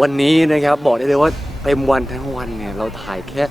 วันนี้นะครับบอกได้เลยว่าเต็มวันทั้งวันเนี่ยเราถ่ายแค่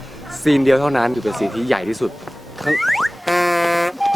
ซีนเดียวเท่านั้นคือเป็นซีนที่ใหญ่ที่สุดทั้ง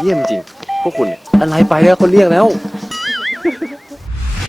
เยี่ยมจริง พวกคุณเนี่ยอะไรไปแล้วคนเรียกแล้ว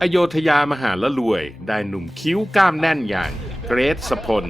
อโยธยามหาละรวย ได้หนุ่มคิ้วกล้ามแน่นอย่าง เกรซสพล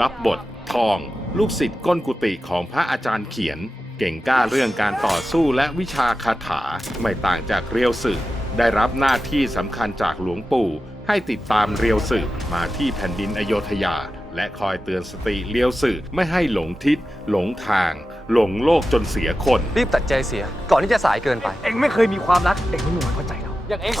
รับบท ทอง ลูกศิษย์ก้นกุฏิของพระอาจารย์เขียน เก่งกล้าเรื่องการต่อสู้และวิชาคาถา ไม่ต่างจากเรียวสึก ได้รับหน้าที่สำคัญจากหลวงปู่ ให้ติดตามเรียวสึกมาที่แผ่นดินอโยธยา และคอยเตือนสติเรียวสึกไม่ให้หลงทิศ หลงทาง หลงโลกจนเสียคน รีบตัดใจเสีย ก่อนที่จะสายเกินไป เอ็งไม่เคยมีความรัก เอ็งไม่มีวันเข้าใจเราอย่างเองเข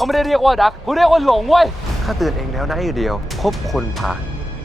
าไม่ได้เรียกว่ารักเขาเรียกว่าหลงเว้ยข้าเตือนเองแล้วนะไอเดียวคบคนผ่าน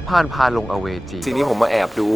ผ่านพาลงอเวจีทีนี้ผมมาแอบดู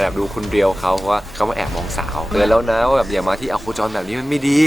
แอบดูคุณเรียวเขาเพราะว่าเขามาแอบมองสาวเตือนแล้วนะว่าแบบอย่ามาที่อโคจรแบบนี้มันไม่ดี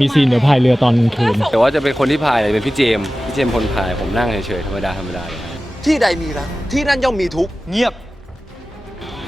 มีซีนเดี๋ยวพายเรือตอนกลางคืน แต่ว่าจะเป็นคนที่พายเนี่ยเป็นพี่เจมส์พี่เจมส์คนพายผมนั่งเฉยๆธรรมดาธรรมดาเลยที่ใดมีรักที่นั่นย่อมมีทุกข์เงียบ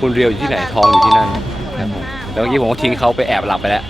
คุณเรียวอยู่ที่ไหนทองอยู่ที่นั่นครับผมแล้วเมื่อกี้ผมก็ทิ้งเขาไปแอบหลับไปแล้ว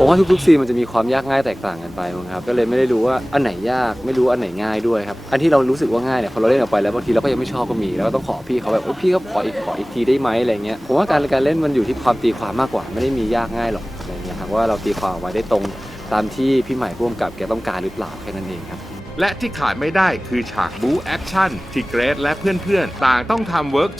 ผมว่าทุกๆซีนมันจะมีความยากง่ายแตกต่างกันไปมั้งครับก็เลยไม่ได้รู้ว่าอันไหนยากไม่รู้อันไหนง่ายด้วยครับอันที่เรารู้สึกว่าง่ายเนี่ยพอเราเล่นออกไปแล้วบางทีเราก็ยังไม่ชอบก็มีแล้วก็ต้องขอพี่เขาแบบเอ้ยพี่ก็ขออีกขออีกทีได้ไหมอะไรเงี้ยผมว่าการการเล่นมันอยู่ที่ความตีความมากกว่าไม่ได้มียากง่ายหรอกอะไรเงี้ยครับว่าเราตีความออกมาได้ตรงตามที่พี่ใหม่พ่วงกับแกต้องการหรือเปล่าแค่นั้นเองครับ และที่ขาดไม่ได้คือฉากบู๊แอคชั่นที่เกรซและเพื่อนๆ ต่างต้องทำเวิร์ก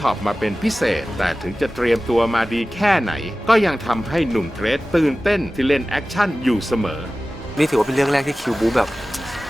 ช็อปมาเป็นพิเศษ แต่ถึงจะเตรียมตัวมาดีแค่ไหน ก็ยังทำให้หนุ่มเกรซตื่นเต้นที่เล่นแอคชั่นอยู่เสมอ นี่ถือว่าเป็นเรื่องแรกที่คิวบูแบบ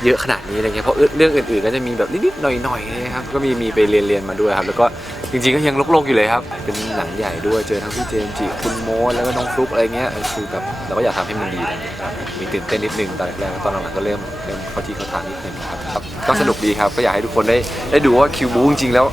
เยอะขนาดนี้อะไรเงี้ยเพราะเรื่องอื่นๆก็จะมีแบบนิดๆหน่อยๆนะครับก็มีมีไปเรียนเรียนๆมาด้วยครับแล้วก็จริงๆก็ยังโลกๆอยู่เลยครับเป็นหนังใหญ่ด้วยเจอทั้งพี่เจมส์จิคุณโมแล้วก็น้องฟลุ๊กอะไรเงี้ยคือแบบเราก็อยากทำให้มันดีนะครับมีตื่นเต้นนิดนึงตอนแรกๆแล้วตอนหลังๆก็เริ่มเริ่มเข้าที่เข้าทางนิดนึงครับก็สนุกดีครับก็อยากให้ทุกคนได้ได้ดูว่าคิวบูจริงๆแล้ว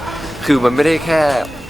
คือมันไม่ได้แค่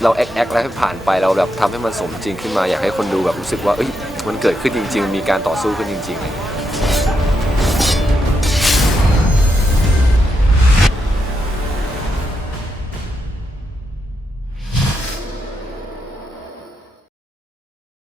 เราแอคแอคแล้วให้ผ่านไปเราแบบทำให้มันสมจริงขึ้นมาอยากให้คนดูแบบรู้สึกว่าเอ้ยมันเกิดขึ้นจริง ๆ มีการต่อสู้ขึ้นจริงๆเงี้ย